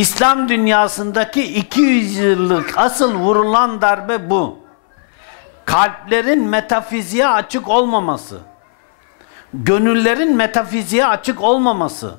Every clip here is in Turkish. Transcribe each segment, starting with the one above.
İslam dünyasındaki 200 yıllık asıl vurulan darbe bu. Kalplerin metafiziğe açık olmaması. Gönüllerin metafiziğe açık olmaması.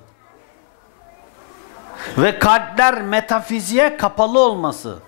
Ve kalpler metafiziğe kapalı olması.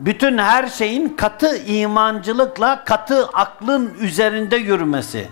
Bütün her şeyin katı imancılıkla katı aklın üzerinde yürümesi.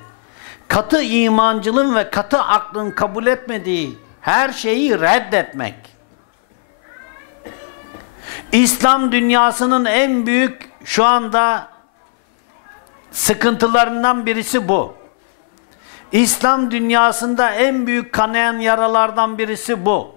Katı imancılığın ve katı aklın kabul etmediği her şeyi reddetmek. İslam dünyasının en büyük şu anda sıkıntılarından birisi bu. İslam dünyasında en büyük kanayan yaralardan birisi bu.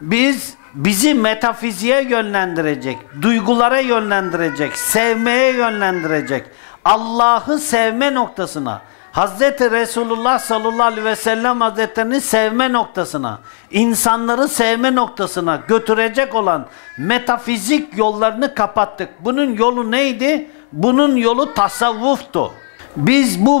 Biz bizi metafiziğe yönlendirecek, duygulara yönlendirecek, sevmeye yönlendirecek, Allah'ı sevme noktasına, Hazreti Resulullah sallallahu aleyhi ve sellem hazretlerini sevme noktasına, insanları sevme noktasına götürecek olan metafizik yollarını kapattık. Bunun yolu neydi? Bunun yolu tasavvuftu. Biz bu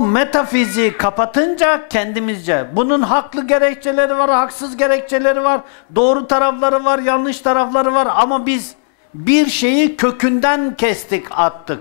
metafiziği kapatınca kendimizce bunun haklı gerekçeleri var, haksız gerekçeleri var, doğru tarafları var, yanlış tarafları var ama biz bir şeyi kökünden kestik, attık.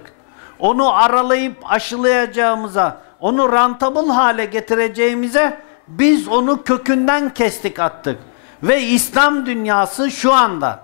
Onu aralayıp aşılayacağımıza, onu rentable hale getireceğimize biz onu kökünden kestik, attık. Ve İslam dünyası şu anda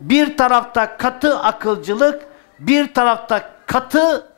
bir tarafta katı akılcılık, bir tarafta katı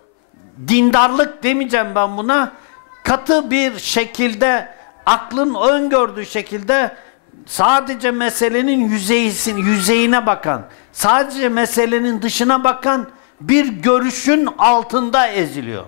dindarlık demeyeceğim ben buna. Katı bir şekilde aklın öngördüğü şekilde sadece meselenin yüzeyisin, yüzeyine bakan, sadece meselenin dışına bakan bir görüşün altında eziliyor.